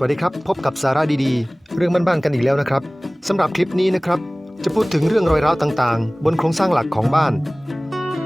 สวัสดีครับ พบกับสาระดีๆ เรื่องบ้านๆกันอีกแล้วนะครับสำหรับคลิปนี้นะครับ จะพูดถึงเรื่องรอยร้าวต่างๆ บนโครงสร้างหลักของบ้าน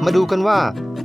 มาดูกันว่า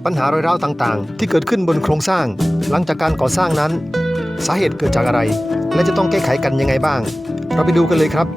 ปัญหารอยร้าวต่างๆ ที่เกิดขึ้นบนโครงสร้าง หลังจากการก่อสร้างนั้น สาเหตุเกิดจากอะไร และจะต้องแก้ไขกันยังไงบ้าง เราไปดูกันเลยครับ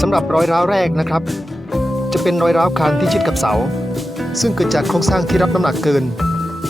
สำหรับรอยร้าวแรกนะครับ จะเป็นรอยร้าวคานที่ชิดกับเสา ซึ่งเกิดจากโครงสร้างที่รับน้ำหนักเกิน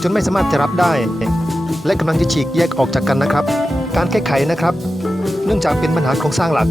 จนไม่สามารถจะรับได้ และกำลังจะฉีกแยกออกจากกันนะครับ การแก้ไขนะครับ เนื่องจากเป็นปัญหาโครงสร้างหลัก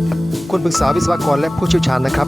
ควรปรึกษาวิศวกรและผู้เชี่ยวชาญนะครับ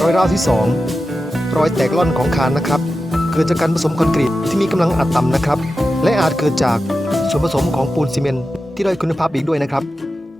รอยร้าวที่ 2 รอยแตกล่อนของคานนะครับ เกิดจากการผสมคอนกรีตที่มีกำลังอัดต่ำนะครับ และอาจเกิดจากส่วนผสมของปูนซีเมนต์ที่ด้อยคุณภาพอีกด้วยนะครับ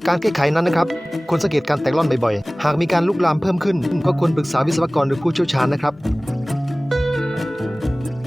การแก้ไขนั้นนะครับควรสังเกตการแตกล่อนบ่อยๆ หากมีการลุกลามเพิ่มขึ้น ก็ควรปรึกษาวิศวกรหรือผู้เชี่ยวชาญนะครับ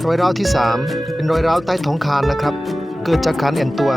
รอยร้าวที่ 3 เป็นรอยร้าวใต้ท้องคานนะครับ เกิดจากคานแอนตัว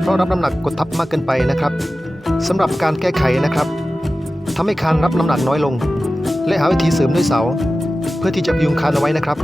เพราะรับน้ำหนักกดทับมากเกินไปนะครับสำหรับการแก้ไขนะครับทำให้คานรับน้ำหนักน้อยลง และหาวิธีเสริมด้วยเสา เพื่อที่จะพยุงคานเอาไว้นะครับ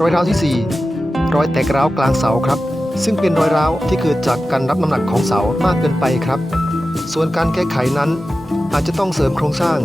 รอยร้าวที่ 4 รอยแตกร้าวกลางเสาครับ ซึ่งเป็นรอยร้าวที่เกิดจากการรับน้ำหนักของเสามากเกินไปครับ ส่วนการแก้ไขนั้นอาจจะต้องเสริมโครงสร้าง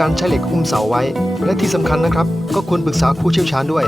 การใช้เหล็กหุ้มเสาไว้ และที่สำคัญนะครับ ก็ควรปรึกษาผู้เชี่ยวชาญด้วย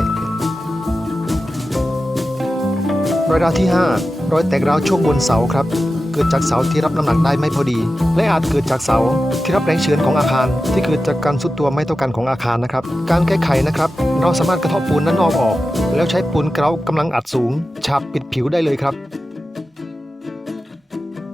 รอยร้าวที่ 5 รอยแตกร้าวช่วงบนเสาครับ เกิดจากเสาที่รับน้ำหนักได้ไม่พอดี และอาจเกิดจากเสาที่รับแรงเฉือนของอาคาร ที่เกิดจากการสุดตัวไม่เท่ากันของอาคารนะครับ การแก้ไขนะครับ เราสามารถกระเทาะปูนด้านนอกออก แล้วใช้ปูนเกลากำลังอัดสูง ฉาบปิดผิวได้เลยครับ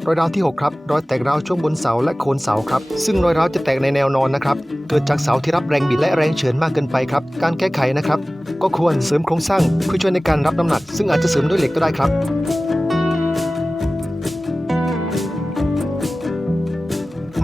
รอยร้าวที่ 6 ครับ รอยแตกร้าวช่วงบนเสาและโคนเสาครับ ซึ่งรอยร้าวจะแตกในแนวนอนนะครับ เกิดจากเสาที่รับแรงบิดและแรงเฉือนมากเกินไปครับ การแก้ไขนะครับ ก็ควรเสริมโครงสร้างเพื่อช่วยในการรับน้ำหนัก ซึ่งอาจจะเสริมด้วยเหล็กก็ได้ครับ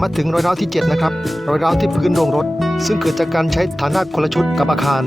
มาถึงรอยร้าวที่ 7 นะครับ รอยร้าวที่พื้นโรงรถ ซึ่งเกิดจากการใช้ฐานรากคนละชุดกับอาคาร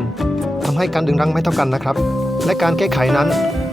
ทำให้การดึงรั้งไม่เท่ากันนะครับ และการแก้ไขนั้น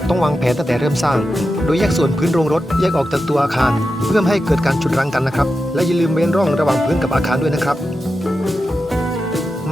ต้องวางแผนตั้งแต่เริ่มสร้าง โดยแยกส่วนพื้นโรงรถแยกออกจากตัวอาคาร เพื่อไม่ให้เกิดการฉุดรั้งกันนะครับ และอย่าลืมเว้นร่องระหว่างพื้นกับอาคารด้วยนะครับ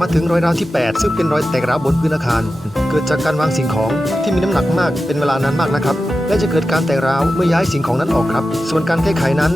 มาถึงรอยร้าวที่ 8 ซึ่งเป็นรอยแตกร้าวบนพื้นอาคาร เกิดจากการวางสิ่งของที่มีน้ำหนักมากเป็นเวลานานมากนะครับและจะเกิดการแตกร้าวเมื่อย้ายสิ่งของนั้นออกครับ ส่วนการแก้ไขนั้น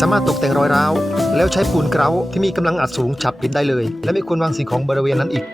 สามารถตกแต่งรอยร้าว แล้วใช้ปูนเกราที่มีกำลังอัดสูงฉับปิดได้เลย และไม่ควรวางสิ่งของบริเวณนั้นอีก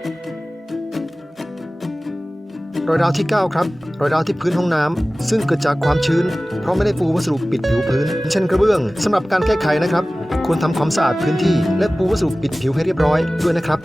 รอยร้าวที่ 9 ครับ รอยร้าวที่พื้นห้องน้ำซึ่งเกิดจากความชื้น เพราะไม่ได้ปูวัสดุปิดผิวพื้น เช่นกระเบื้องสำหรับการแก้ไขนะครับ ควรทำความสะอาดพื้นที่ และปูวัสดุปิดผิวให้เรียบร้อยด้วยนะครับ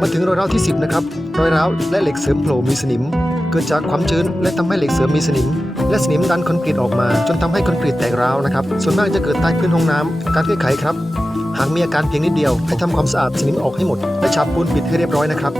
มาถึงรอยร้าวที่ 10 นะครับ รอยร้าวและเหล็กเสริมโผล่มีสนิม เกิดจากความชื้นและทำให้เหล็กเสริมมีสนิม และสนิมดันคอนกรีตออกมา จนทำให้คอนกรีตแตกร้าวนะครับ ส่วนมากจะเกิดใต้พื้นห้องน้ำการแก้ไขครับ หากมีอาการเพียงนิดเดียว ให้ทำความสะอาดสนิมออกให้หมด และฉาบปูนปิดให้เรียบร้อยนะครับ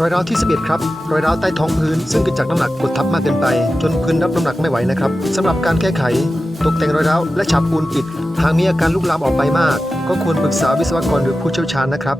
รอยร้าวที่11ครับ รอยร้าวใต้ท้องพื้น ซึ่งเกิดจากน้ำหนักกดทับมากเกินไป จนพื้นรับน้ำหนักไม่ไหวนะครับสำหรับการแก้ไข ตกแต่งรอยร้าวและฉาบปูนปิด หากมีอาการลุกลามออกไปมาก ก็ควรปรึกษาวิศวกรหรือผู้เชี่ยวชาญนะครับ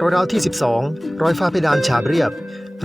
รอยร้าวที่ 12 รอยฝ้าเพดานฉาบเรียบ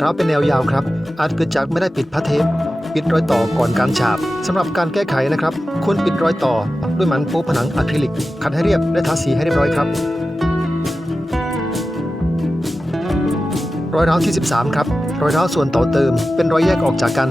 ร้าวเป็นแนวยาวครับ อาจเกิดจากไม่ได้ปิดพาเทปปิดรอยต่อก่อนการฉาบสำหรับการแก้ไขนะครับควรปิดรอยต่อด้วยหมันโป๊ผนังอะคริลิก ขัดให้เรียบและทาสีให้เรียบร้อยครับ รอยร้าวที่ 13 ครับ รอยร้าวส่วนต่อเติม เป็นรอยแยกออกจากกัน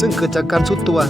ซึ่งเกิดจากการสุดตัว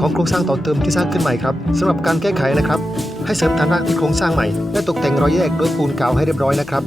ของโครงสร้างต่อเติมที่สร้างขึ้นใหม่ครับสำหรับการแก้ไขนะครับ ให้เสริมฐานรากที่โครงสร้างใหม่ และตกแต่งรอยแยกด้วยปูนกาวให้เรียบร้อยนะครับ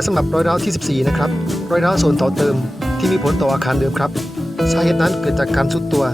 และสำหรับรอยร้าวที่ 14 นะครับรอยร้าวส่วนต่อเติมที่มีผลต่ออาคารเดิมครับสาเหตุนั้นเกิดจากการสุดตัว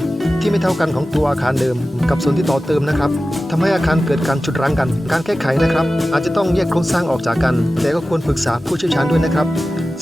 ที่ไม่เท่ากันของตัวอาคารเดิม กับส่วนที่ต่อเติมนะครับทำให้อาคารเกิดการฉุดรั้งกัน การแก้ไขนะครับ อาจจะต้องแยกโครงสร้างออกจากกัน แต่ก็ควรปรึกษาผู้เชี่ยวชาญด้วยนะครับ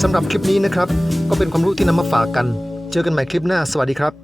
สำหรับคลิปนี้นะครับ ก็เป็นความรู้ที่นำมาฝากกัน เจอกันใหม่คลิปหน้าสวัสดีครับ